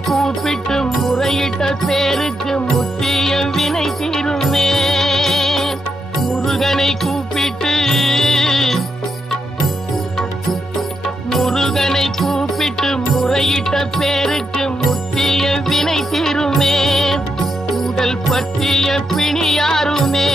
கூப்பிட்டு முறையிட்ட பேருக்கு முற்றிய வினை தீருமே. முருகனை கூப்பிட்டு முருகனை கூப்பிட்டு முறையிட்ட பேருக்கு முத்திய வினை தீருமே. உடல் பற்றிய பிணியாருமே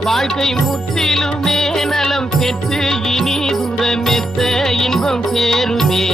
வாழ்க்கை முற்றிலுமே நலம் பெற்று இனி துரமெத்த இன்பம் சேருமே.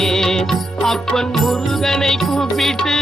அப்பன் முருகனை கூப்பிட்டு.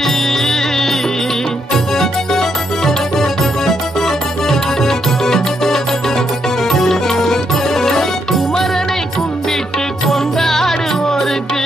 குமரனை கும்பிட்டு கொண்டாடுவோருக்கு.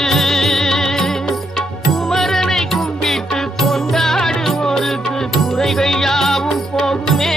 குமரனை கும்பிட்டு கொண்டாடுவோருக்கு குறைகள் யாவும் போகுமே.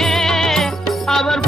அவர்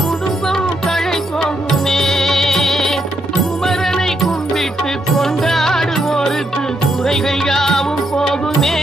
குறைகள் யாவும் போகுமே.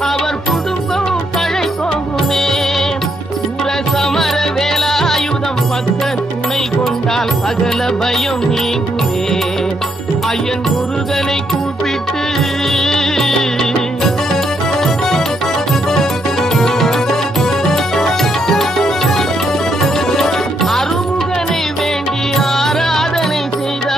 அவர் குடும்பம் தழை போகுமே. புற சமர வேலாயுதம் பக்க துணை கொண்டால் அகல பயம் நீங்குமே. ஐயன் முருகனை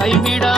கைவிடா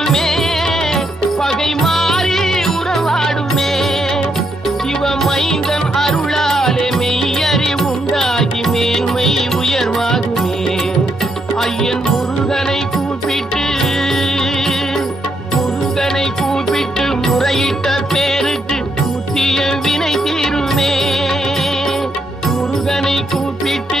வினை தீருமே முருகனை கூப்பிட்டு